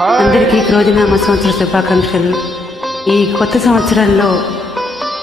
అందరికీ క్రోధినామ సంవత్సర శుభాకాంక్షలు. ఈ కొత్త సంవత్సరంలో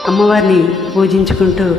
అమ్మవారిని పూజించుకుంటూ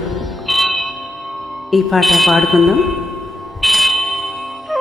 ఈ పాట పాడుకుందాం.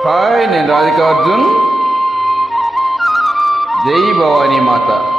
హాయ్ నేను రాధికార్జున్. జై భవానీ మాత.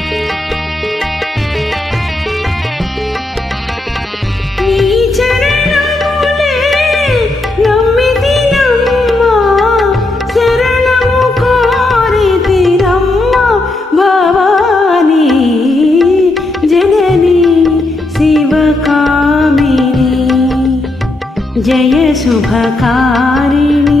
జయ శుభకారిణి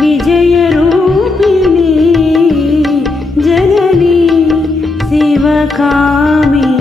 విజయ రూపిణి జననీ శివకామిని.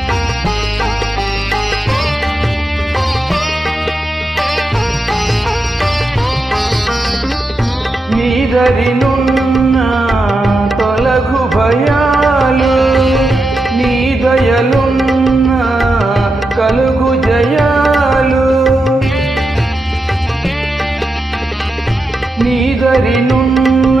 నీదరినున్న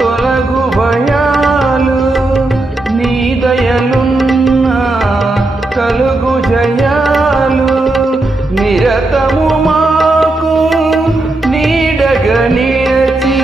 తొలగు భయాలు నీదయలున్న కలుగు జయాలు నిరతము మాకు నీడగ నిలచి.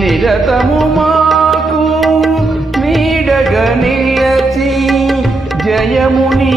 నిరతము మాకు నీడగ జయముని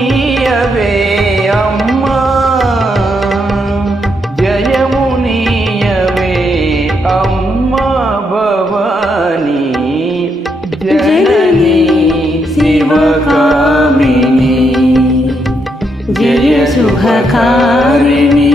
शुभकारिणि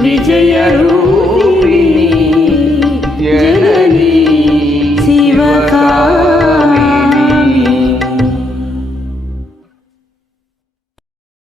विजयरू